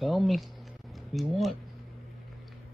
Tell me. What you want?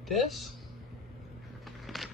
This?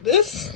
This?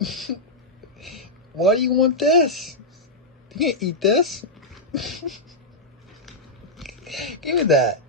Why do you want this? You can't eat this. Give me that.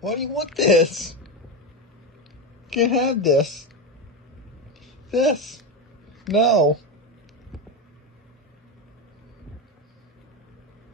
Why do you want this? You can't have this. This. No.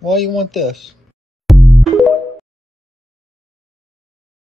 Why you want this?